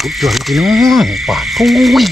สุดยอดพี่น้องปาดทุย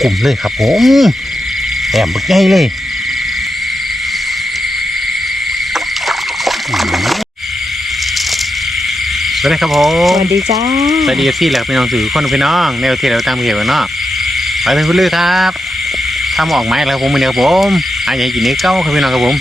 ขุมเลยครับผมแอมบึกใหญ่เลยสวัสดีครับผสมวัสดีจ้าสวัสดีพี่แหละพี่น้องสื่อคนพี่น้องในประเทศเราตามเขียวกันเนาะไปเป็นคุณลือครับข้ามออกไม้แล้วครับผมมือเดียวครับผมอาอยากกินเนื้อเก้าครับพี่น้องครับผม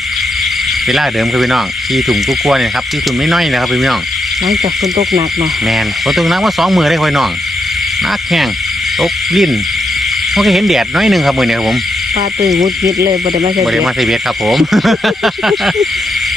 เวลาเดิมครับพี่น้องที่ถุงกุ้กลัวเนี่ยครับที่ถุงไม่น้อยนะครับพี่น้องหลังจากฝนตกหนักเนาะแมนฝนตกหนักมาสองมือได้ค่อยน้องนักแห้งตกลิ้นมันก็เห็นแดดน้อยหนึ่งครับมือเนี่ยครับผมป้าตื่นงุดยิดเลยบ่ได้มาใส่บริเบ็ดมาใส่เบียดครับผม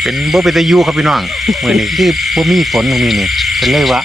เป็นโบเป็นตะยูครับพี่น้องมือนี่คือพวมีฝนมือนี่เป็นเลยวะ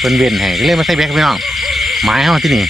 เป็นเวียนให้ก็เลยมาใส่เบียดครับพี่น้องไม้เฮาที่นี่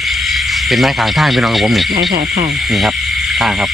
เป็นไม้ขางทางพี่น้องครับผมนี่ไม้ขาข้างนี่ครับทางครับ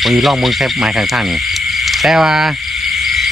ผมมีร่องมือใช้ไม้ขางทางนี่แต่ว่า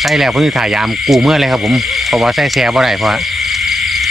ใส่แล้วเพิ่นสิถ่ายยามกูเมื่อเลยครับผมเพราะว่าใส่แซ่บ่ได้เพราะว่า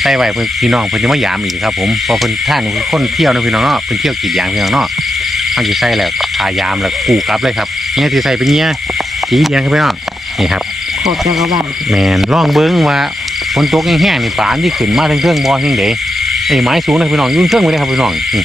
ใส่ไว้เพิ่นพี่น้องเพิ่นจะมายามอีกครับ ผมเพอเพิ่นท่านนี่เพิ่นคนเที่ยวนะพี่น้องเนาะเพิ่นเที่ยวกรีดยางพี่น้องเนาะเขาสิใส่แล้วถ่ายยามแล้วกูกลับเลยครับเนี่ยที่ใส่เป็นเนี่ยสีเดียงครับพี่น้องนี่ครับขอบจักรวาลแมนร่องเบิ้งว่าฝนตกแห้งๆนี่ปานที่ขึ้นมาทั้งเครื่องบอทั้งเด๋ไอ้ไม้สูงนะพี่น้องอยุ่งเครื่องไปเลยครับพี่น้องนี่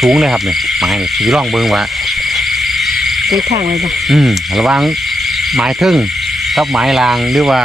สูงเลยครับนี่ไม้นี่สีร่องเบิ้งว่าดูทางเลยจ้ะอืมระวังไม้เทึ่ง กับไม้รางหรือว่า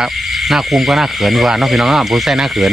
หน้าคุมก็หน้าเขินกว่าเน้องพี่น้องเนาะผมใส่หน้าเขิน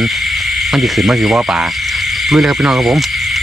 มันจะขึ้นมาสิว่าป่าลุยเลยครับพี่น้องครับผม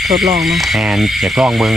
ทดลองมาแอนอยากลองเบิ้ง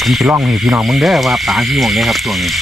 ผมจะลองให้พี่น้องเบิ้งเด้อว่าป่าที่หมองนี้ครับช่วงนี้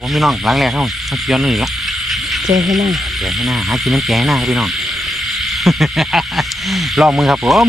ผมพี่น้องหล้างแรกเข้ามาย้อนนี่ละ เจอให้หน้าแกงให้หน้าหากินน้ำแกงให้หน้าครับพี่น้อง ลองมือครับผม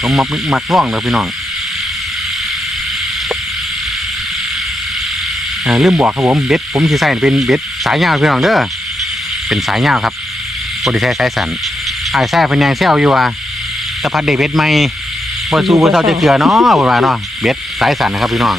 ผมมักมักล่องเลยพี่น้องเอ่มบอกครับผมเบ็ดผมที่ใส่เป็นเบ็ดสายยาวพี่น้องเด้อเป็นสายยาวครับบริใส่สายสันไอ้ายใส่เป็นยางเซลอยู่ว่าแตะพัดเด็กเบ็ดไม่บนสู้บนเซาจะเกลือเนาะประมาณเนาะเบ็ดสายสันนะครับพี่น้อง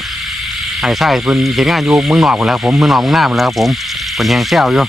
ไอ้ายใส่เป็นเห็นงานอยู่เมืองนอกหมดแล้วผมเมืองนอกเมืองหน้าหมดแล้วครับผม เป็นยางเซลอยู่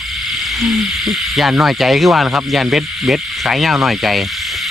ย่านน้อยใจคือว่านะครับย่านเบ็ดเบ็ดสายเงาวน้อยใจ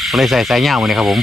ก็เลยใส่สายเงาวมาเลยครับ ผม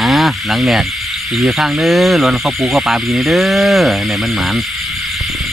อ่าหลังแดดไปอยู่ข้างเด้อหลวนเข้าปูเข้าปลาไปกินเด้อเนี่ยมันหมาน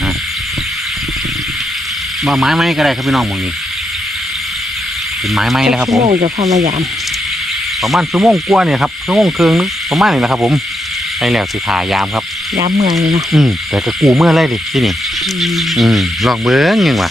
อะมาไม้ไม้ก็ได้ครับพี่น้องหมองนี้เป็นไม้ไม้แล้วครับผมชั่วโมงจะพามายามประมาณชั่วโมงกว่าเนี่ยครับชั่วโมงครึ่งนึงประมาณนี้แหละครับ ผมใส่แล้วสิขายามครับ ยามเมื่อยเนาะอืมแต่ก็กูเมื่อไรดิที่นี่ อืมลองเบิ้งยังวะ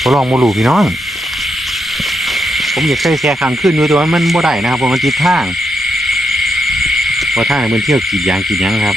พอลองโมลูพี่น้อง ผมอยากใส่แช่คางขึ้นอยู่แต่ว่ามันบ่ได้นะครับเพราะมันติดทางเพราะทางมันเที่ยวกีดยางกีดยังครับ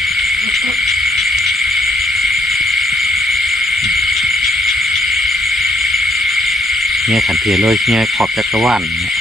เนี่ยขันเทียนเลยเนี่ยขอบจักรวาลเนี่ย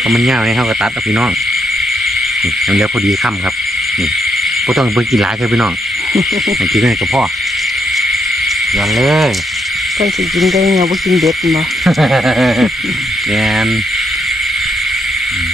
ถ้ามันยาเนี่ยเขาก็ตัดเอาพี่น้องนี่ยังเลี้ยวพอดีค่ำครับนี่พวต้องเพิ่งกินหลายครับพี่น้อง กินได้กับพ่อย้อนเลยเพิ่นสิกินได้เงาบ่กินเบ็ดบ่แมนอืม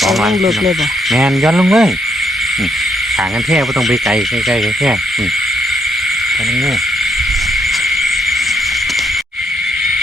สอเอางลวันงรถเลยบ่แมนย้อนลงเลยนี่ขางกันแท้ไม่ต้องไปไกลใกล้ๆกันแค่นี่แค่นั้นเลย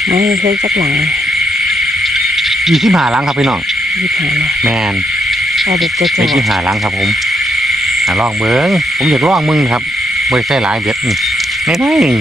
ไม่เคยจักหลังยี่สิบห้าหลังครับพี่น้องยี่หาเนาะแมนเอาเด็กจะจเป็นยี่สิบห้าหลังครับผมอะ ลองเบิ้งผมอยากลองมึงครับบริใส่หลายเบ็ดนี่ไม่ได้นี่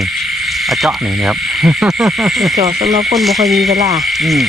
เอาเจาะนี่นะครับจอดสำหรับคนบ่ค่อยมีเวลาอืม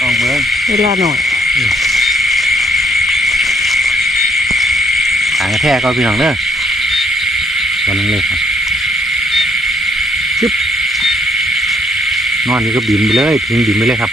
ลองเบิ้งเวลาหน่อยหางแท้ก็พี่น้องเด้อวันนึงเลยครับชึบนอนนี่ก็บินไปเลยทิ้งบินไปเลยครับ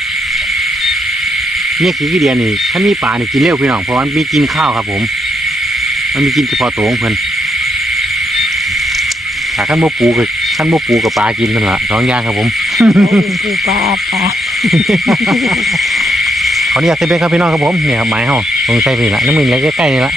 เนี่ยขี้กี่เดียนนี่ถ้ามีปลานี่กินเร็วพี่น้องเพราะมันมีกินข้าวครับผม มันมีกินเฉพาะตัวของเพิ่นถ้าขั้นโมปูกับขั้นโมปูกับปลากินนั่นแหละสองอย่างครับผมเอาปูปลาปลาเขาเนี่ยใส่เป็นครับพี่น้องครับผมเนี่ยครับไม้เฮาลงใส่ไปละน้ำมือแล้วใกล้ๆนี่ละ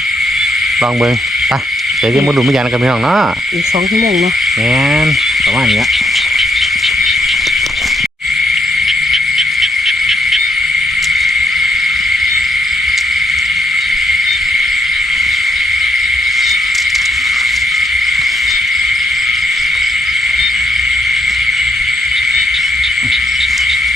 ลองเบิ้งไปเดี๋ยวจะมาดูไม่ยานกันพี่น้องเนาะอีกสองชั่วโมงเนาะแมนประมาณนี้ละ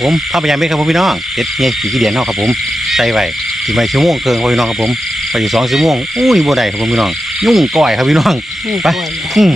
ผมภาพยามเม็ดครับผมพี่น้องเด็ดเนี่ยกี่กี่เดียนเนาะครับผมใส่ไว้กี่ใบชั่วโมงเกินครับพี่น้องครับผมไปอยู่สองชั่วโมงอุ้ยบ่ได้ครับผมพี่น้อง ยุ่งก่อยครับพี่น้องนี่ไปกล้วยอืม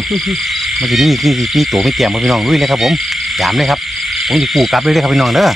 มันจะมีมีมีตัวไม่เตรียมครับพี่น้องลุยเลยครับ ผมยามเลยครับ ผมจะกูกลับเลยเลยครับพี่น้องเด้อ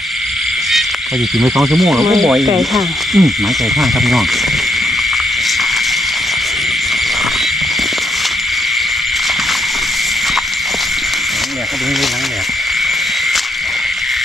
ไปอยู่กี่ใบสองชั่วโมงแล้วก็บ่อยไก่ทางอืมหมายใจข้างครับพี่น้องหลังแหลกก็ดึงเลยหลังแหลกโอ้ย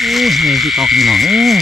นี่พี่กองพี่น้องเอ้ย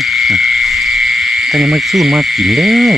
ตอนนี้มันสู้มากินเลย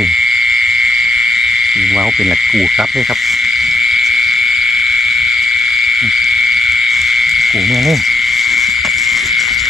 ว้าวเป็นหลักกูกลับเลยครับอืมกูเมื่อเลย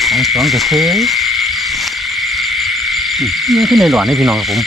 สองสองจะเคยนี่ขึ้นในหลอนนี่พี่น้องครับผม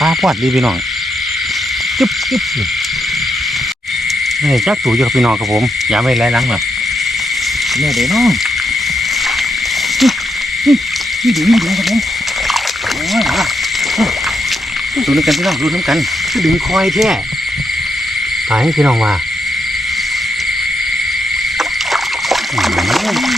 ปลาพอดดีพี่น้องจุ๊บจุ๊บ นี่จักตู่อยู่กับพี่น้องครับผมอย่าไปไล่หลังหรอกเนี่ยเดี๋ยวน้องนี่นี่นี่ดูนี่ดูครับผมดูน้ำกันพี่น้องดูน้ำกันดึงคอยแท้ตายพี่น้องว่าอืม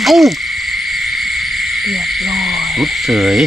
เอ้าเรียบร้อยรุดเฉย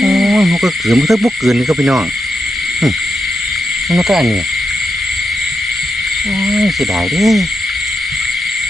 โอ้ยมันก็เกินมันก็บกเกินนี่ก็พี่น้องมันก็อันนี้ เสียดายเด้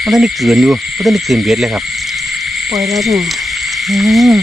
มันต้องได้เกินอยู่มันต้องได้เกินเบ็ดเลยครับ ปล่อยแล้วเนี่ยอืม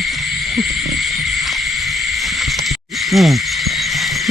อืม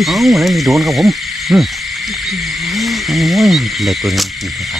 เอ้าแล้วนี่โดนครับผม อืมโอ้ยเด็กตัวนี้นี่ก็ไป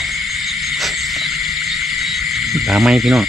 ปลาไม้พี่น้อง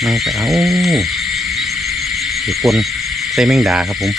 ไม่ไปเอาเดี๋ยวปนใส่แมงดาครับผม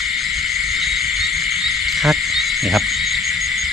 คักนี่ครับ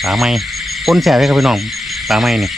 ปลาไม้ ปนแสบเลยครับพี่น้องปลาไม้นี่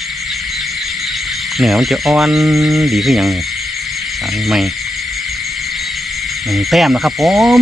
เนื้อมันจะอ่อนดีขึ้นอหย่างนี้ปลาไม้หนึ่งแต้มนะครับผม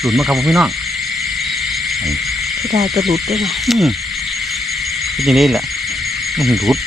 หลุดมาครับผมพี่น้องที่ได้จะหลุดด้วยนะอืมเป็นอยังนี้แหละมันรุด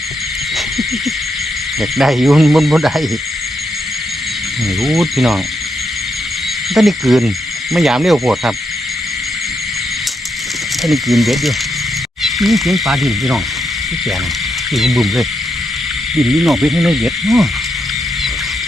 อยากได้อยู่มันบ่ได้ไม่รุดพี่น้องท่านนี่กืนไม่ยามเร็วโพดครับท่านนี่กืนเบ็ดอยู่ นี่เสียงปลาดินพี่น้องที่แก่นที่บุ่มเลย ดินนี่นอกเบ็ดให้ในเบ็ดอ้อ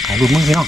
ถ่ายรูมั้งพี่น้อง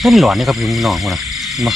เส้นหลอนนี่ครับพี่น้องคนน่ะมา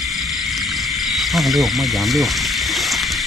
มเร็วมายามเร็ว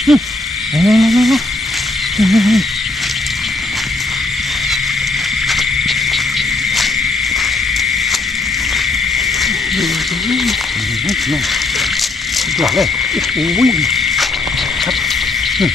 นี่นี่นี่นี่นี่นี่ นี่หลอนเลยโอ้ยครับอืม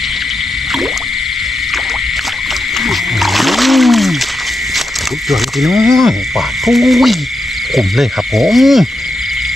อืมสุดยอดเลยพี่น้องปาดโอ้ยขุมเลยครับผม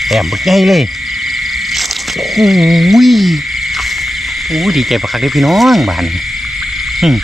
แอมบักใหญ่เลยโอ้ยโอ้ยดีใจประคักเลยพี่น้องบานอืม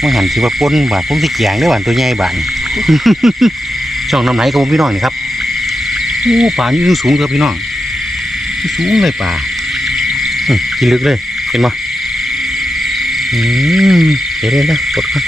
มื่หันสิว่าปนบาดผมสิเกียงได้หวานตัวใหญ่บานช่องน้ำไหลกับผมพี่น้องนี่ครับโอ้ป่าอยู่สูงครับพี่น้อง สูงเลยป่าอืมกินลึกเลยเห็นไหมอืมเดี๋ยวเดี๋ยวเดี๋ยวปลดก่อน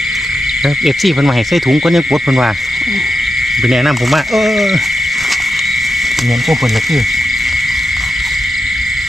ครับเอฟซีเพิ่นมาให้ใส่ถุงก่อนยังปลดเพิ่นว่าเป็นแนะนำผมว่าเออเงินพวกเพิ่นละคือ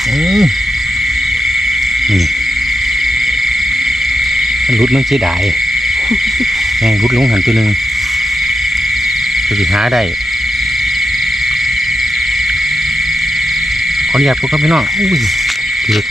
เออนี่มันรุดมันเสียดายแม่งรุดลงหันตัวหนึ่งก็สิหาได้ ออนุญาตพวกครับพี่น้องอุ้ยเดือด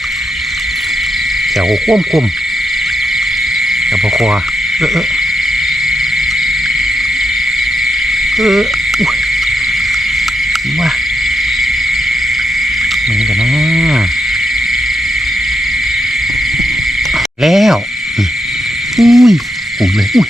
แถวคว่ำคว่ำแถวพอคอเออเออเอออุ้ยว่าเหมือนกันนะแล้วอุ้ยผมเลยอุ้ย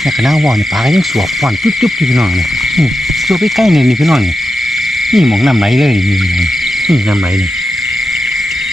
แม่กระน้าวอนนี่ปลาก็ยังสวบฟอนจุ๊บจุ๊บพี่น้องเนี่ยอืมสวบไปใกล้เนี่ยนี่พี่น้องนี่นี่หมองน้ำไหลเลยนี่ น้ำไหลนี่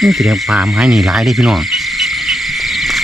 นี่แสดงปลาไม้นี่ร้ายได้พี่น้อง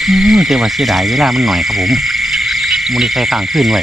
อืมแต่ว่าเสียดายเวลามันหน่อยครับผมมันได้ใส่ข้างขึ้นไว้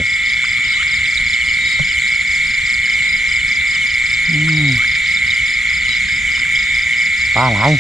ปลาหลาย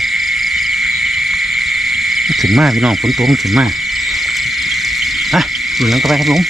ขึ้นมากพี่น้องฝนตกมันขึ้นมากอะดูแล้วก็ไปครับผม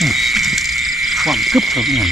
อืมความกึบตรงนั้น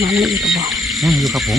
มันไม่อีกหรอบอกยังอยู่ครับผม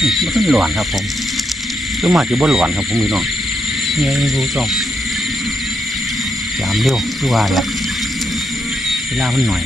อืมมันเป็นหลวนครับผมคือมาที่บนหลวนครับผมพี่น้องนี่ยังรู้จองยามเร็วคือว่าแหละเวลามันหน่อย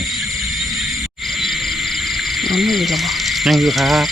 มันไม่อีกหรอบอกยังอยู่ครับ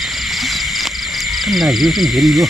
ข้างในอยู่ข้างเห็นอยู่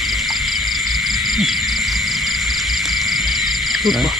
รุดบอก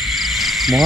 หมอ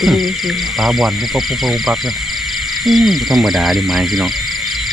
ดึงคือปลาบอนปุ๊บปุ๊บปุ๊บปุ๊บปั๊บเลยอืมบ่ ธรรมดาดิไม้พี่น้อง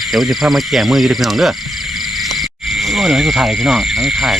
เดี๋ยวจะพามาแก่มืออยู่เด้อพี่น้องเด้อโอ้ยหลังสุดท้ายพี่น้องหลังถ่าย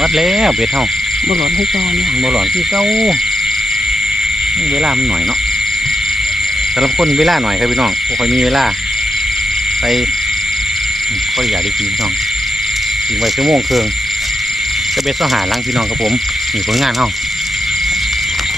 วัดแล้วเบ็ดเท่าบหลอนให้จอนเนี่ยบ่หลอนคือเก้าเวลามันหน่อยเนาะสำหรับคนเวลาหน่อยครับพี่น้องบ่ค่อยมีเวลา ไปอืมก็อยากได้กินพี่น้องกินไว้ชั่วโมงครึ่งก็เบ็ดสหาลังพี่น้องครับผมนี่ผลงานเฮา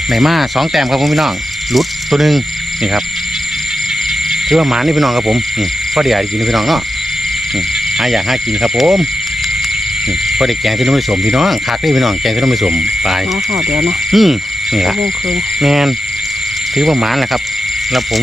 ไหนมาสองแต้มครับผมพี่น้องหลุดตัวหนึ่งนี่ครับ ถือว่าหมานี่พี่น้องครับผมนี่พอได้อยากได้กินพี่น้องเนาะนี่หาอยากหากินครับผมนี่พอได้แกงที่น้องไม่สมพี่น้องคักได้พี่น้องแกงที่น้องไม่สมปลายมาข่าวเดียวเนาะอืมนี่ชั่ละวโมงครึ่งแมนถือว่าหมานแหละครับแล้วผม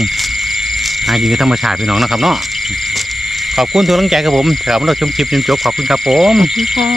หากินกับธรรมชาติพี่น้องนะครับเนาะขอบคุณทุกกำลังใจครับผมสำหรับเราชมคลิปจนจบขอบคุณครับผมขอบคุณค่ะ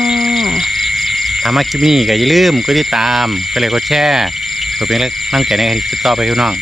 ถ้ามาคลิปนี้ก็อย่าลืมกดติดตามก็เลยกดแชร์เพื่อเป็นกำลังใจในการติดต่อไปพี่น้อง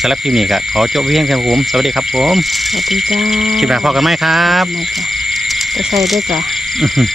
สำหรับคลิปนี้ก็ขอจบเพียงแค่นี้ครับผม สวัสดีครับผมสวัสดีจ้าคลิปหน้าพอกันไหมครับมาจ้ะจะใส่ด้วยจ้ะ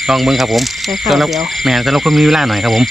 ลองเบิ้งครับผมใส่ข้าวเดียวแมนสำหรับคนมีเวลาหน่อยครับผม